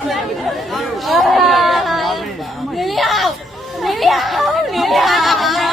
啊哈哈哈哈哈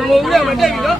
မငိုနဲ့မငိုဘူးရမတက်ပြီနော်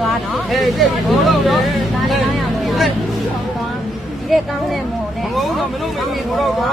အေးတက်ပြီငိုတော့နော်ဒီတဲ့ကောင်းတဲ့မော်နဲ့ငိုတော့မင်းတို့မင်းငိုတော့ကွာ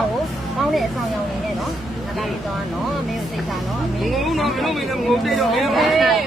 ကောင်းတဲ့အဆောင်ရောင်နေနဲ့နော်ဒါလေးသွားနော်မင်းစိတ်ထားနော်မင်းငိုဘူးနော်မင်းတို့မင်းလည်းငိုတက်တော့မင်းလည်း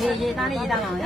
ရေရေသားလေးရေသားလာအောင်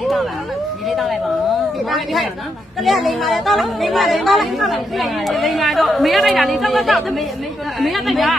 ရေသားလာရေလေးတောက်လိုက်ပါရေသားလေးနော်ကလေးလိမ်ပါလေတောက်လိုက်လိမ်ပါလေတောက်လိုက်တောက်လိုက်လိမ္မာတော့အမေကတိုက်တာလေတောက်တောက်အမေအမေအမေကတိုက်တာ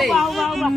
အဲဟုတ်ပါဟုတ်ပါဟုတ်ပါ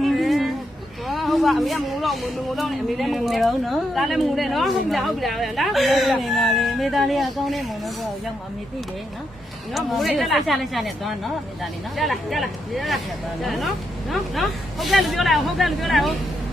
ဟုတ်ပါအမေကမငိုတော့မငိုတော့နဲ့အမေလည်းမငိုနဲ့တော့နော်ဒါလည်းမငိုနဲ့နော်ဟုတ်ပြီလားဟုတ်ပြီလားလားလိမ်ပါလေမိသားလေးကကောင်းတဲ့မော်တော့ကိုရောက်မှမေသိတယ်နော်နော်မိုးလေးတက်လာချလက်ချနဲ့သွားနော်မိသားလေးနော်တက်လာတက်လာတက်လာတက်လာနော်နော်နော်ဟုတ်ကဲ့လို့ပြောလိုက်ဟုတ်ကဲ့လို့ပြောလိုက်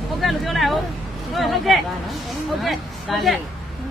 ဟုတ်ကဲ့လို့ပြောလိုက်ဟုတ်ဟုတ်ကဲ့ဟုတ်ကဲ့ဒါလေး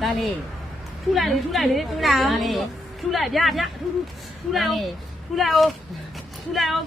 ဒါလေးထူလိုက်လေထူလိုက်လေထူလိုက်ဒါလေးထူလိုက်ဗျာဗျာထူထူထူလိုက်အောင်ထူလိုက်အောင်ထူလိုက်အောင်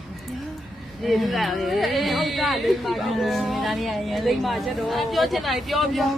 ဒီထူလိုက်အောင်ဟုတ်ကဲ့လိမ္မာတော့မိသားလေးကရလိမ္မာချက်တော့ပြောချင်လိုက်ပြောပြော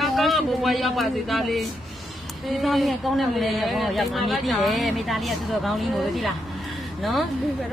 ဒါကောင်းဘဝရောက်ပါစေသားလေးမိသားလေးကကောင်းတဲ့မော်လေးရောက်ရောက်မှမေသိတယ်မိသားလေးကသူ့တော်ကောင်းလေးမို့လို့ဒီလားနော်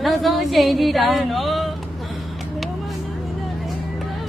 နောက်ဆုံးအချိန်ထိတောင်းနော်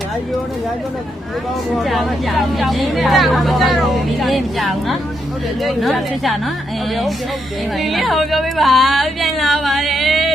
ရိုက်ပြောနဲ့ရိုက်ပြောနဲ့ဒီကောင်းဘောကြာမကြာဘူးကြာဘူးကြာဘူးမကြာဘူးမင်းမကြာဘူးနော်ဟုတ်တယ်နော်ချစ်ချနော်အေးဟုတ်တယ်ဟုတ်တယ်ဒီလေးဟောပြောပေးပါပြန်လာပါတယ်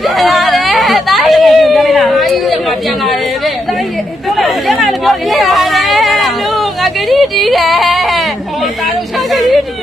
ပြန်လာတယ်တားကြီးပြန်လာပြန်လာတယ်တဲ့ပြန်လာလို့ပြောနေပြန်လာတယ်လူငါကတိတီးတယ်ဟောတားလို့ရှာကြည့်တယ်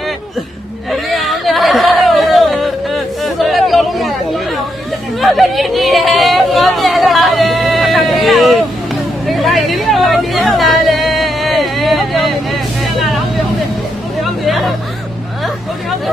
ဘယ်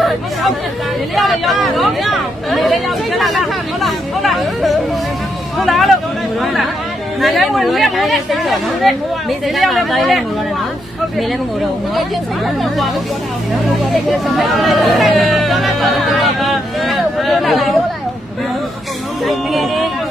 လေးရောက်ရောက်နော်ဒီလေးရောက်ပြန်လာလားဟုတ်လားဟုတ်လားဟုတ်လားလို့ဟုတ်လားငါလည်းဝင်ရမယ်စိတ်တော့နော်မိစိတ်တော့တိုင်းလည်းငိုတော့တယ်နော်မိလည်းမငိုတော့ဘူးနော်ဟ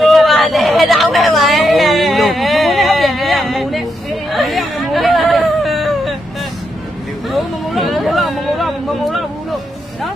ိုပါလေတောင်းခဲ့ပါရဲ့ မုန်းနဲ့ဟုတ်တယ်နေရမုန်းနဲ့မုန်းနဲ့မုန်းမုန်းတော့မုန်းတော့မုန်းတော့မုန်းတော့ဘူးလို့နော်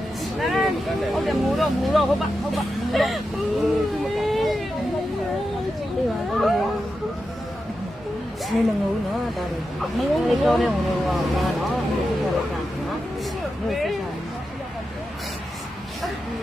ဟု တ်တယ်မုန်းတော့မုန်းတော့ဟုတ်ပါဟုတ်ပါနေမငိုဘူးနော်ဒါလေးမငိုဘူးတော့လည်းငိုတော့ပါနော်ဒီလိုပြောတာနော်ဒီစိတ်က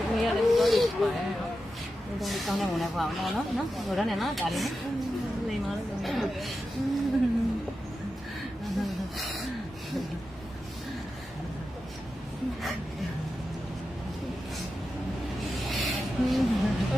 မရလည်းတော့ဒီပါရဲ့နော်ဒီတော့ကောင်းတဲ့ဝင်လည်းပေါ့နော်နော်နော်ငိုတော့နေနော်ဒါလေးနော်လိမ္မာလို့ မိ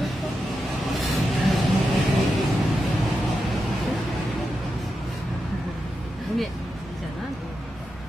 ုးမြင့်ဆရာနော်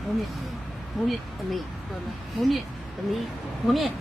မိုးမြင့်မိုးမြင့်သမီးမိုးမြင့်သမီးမိုးမြင့်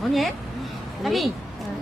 မိုးမြင့်သမီး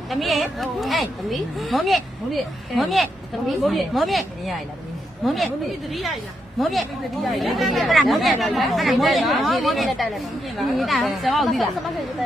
သမီးရဲ့ဟဲ့သမီးမိုးမြင့်မိုးမြင့်မိုးမြင့်သမီးမိုးမြင့်မိုးမြင့်ရရလားသမီး မုံမြက်မုံမြက်တတိယရမုံမြက်တတိယရအဲ့ဒါမုံမြက်အဲ့ဒါမုံမြက်နော်မုံမြက်တက်လိုက်ဒီတာဇောက်ဒီလား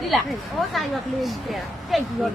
ဒီလားဩစာရောကလေးပြည့်ပြီးတော့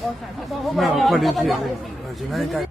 ဟောစာဟောပါဟောပါဒီနေ့